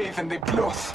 faith in the plus.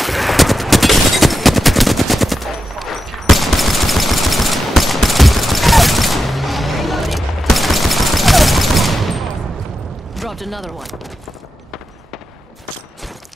Dropped another one.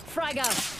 Frag out.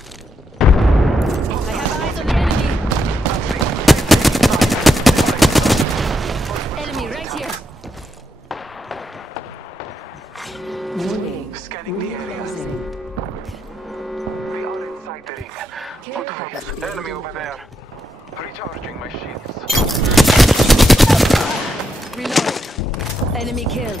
Reloading. Enemy killed.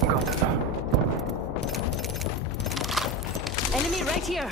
Got it. Enemy right here.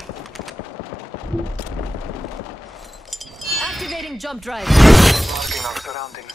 Activating jump drive. Marking our surroundings.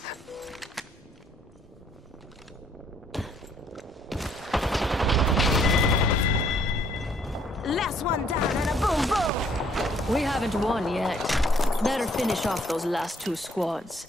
Last one down and a boom boom. We haven't won yet. Better finish off those last two squads.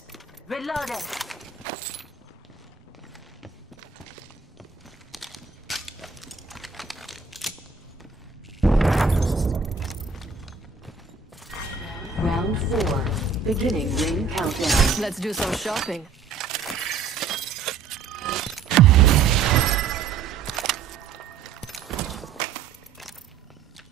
Reloaded. Round four. Beginning ring countdown. Let's do some shopping.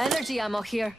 Energy ammo here.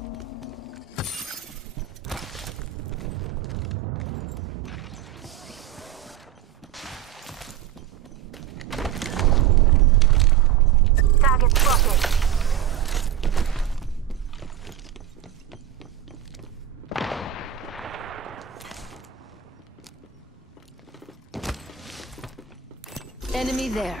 Enemy there.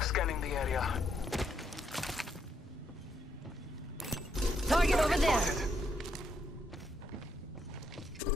Scanning the area. Target over there.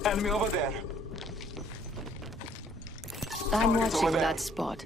Enemy over there. I'm Target's over watching there. that spot.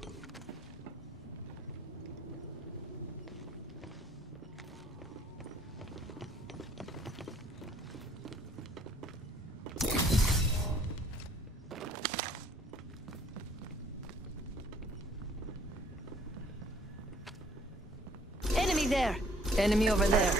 Enemy there. Enemy over there.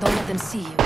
Don't let them see you.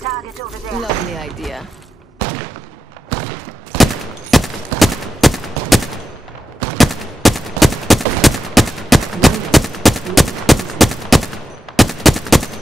Target over there. Lovely idea.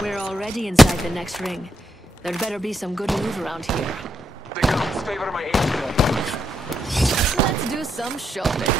We're already inside the next ring. There'd better be some good move around here. The guns favor my aim today. Let's do some shopping.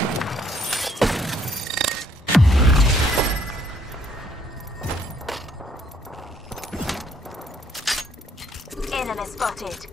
Enemy spotted.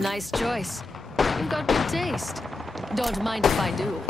Nice choice. You've got good taste. Don't mind if I do.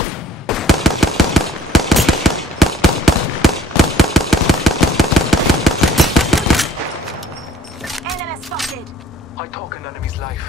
Enemy spotted. I talk an enemy's life.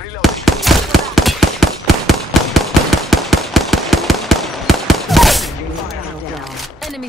Reloading. Countdown.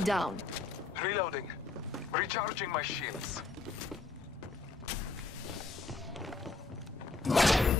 Enemy down. Reloading. Recharging my shields.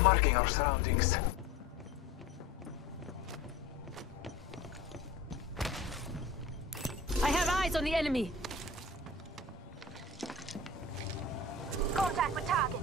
Marking our surroundings. I have eyes on the enemy. Contact with target.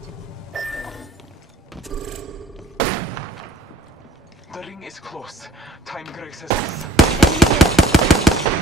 The ring is close. Time graces us.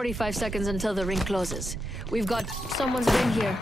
45 seconds until the ring closes. We've got someone's ring here.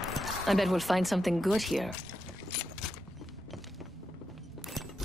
I bet we'll find something good here.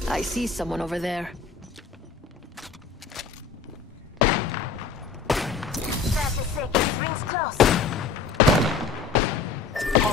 I see someone over there.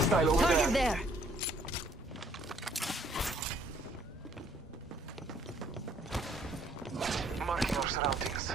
Target there. there. Marking our surroundings.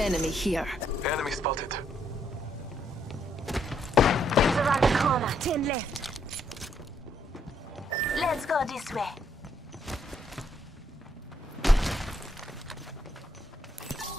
Enemy here. Enemy spotted. He's around the corner. Ten left. Let's go this way.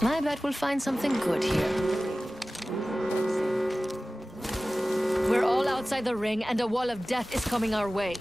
My bet we'll find something good here. We're all outside the ring, and a wall of death is coming our way.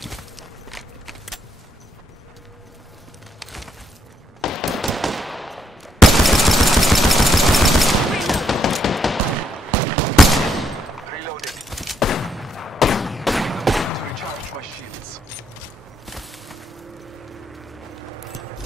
Reloading. To recharge my shields.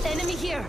Enemy here!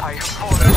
I have fallen.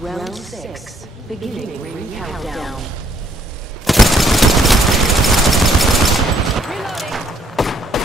Round six. Beginning ring countdown. Reloading!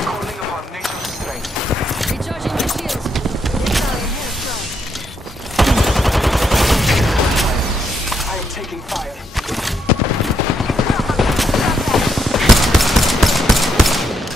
Calling upon nature's strength. Recharging my shields. It's our hair strong. I am taking fire.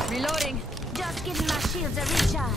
Reloading. Just giving my shields a recharge.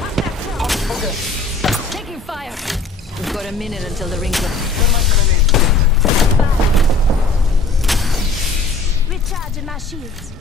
What's that? Taking fire. We've got a minute until the ring closes. Recharging my shields.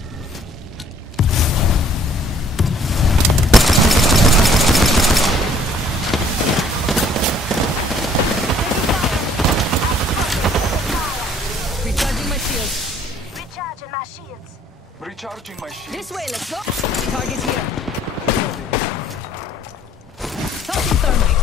Recharging my shields. Recharging my shields. Recharging my shields. This way, let's go. Target here. Tossing thermite.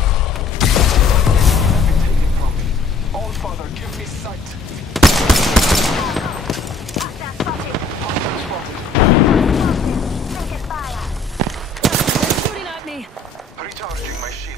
Taken from me. Allfather, give me sight. Hostile spotted. Hostile spotted. Taking fire. They're shooting at me. Recharging my shields.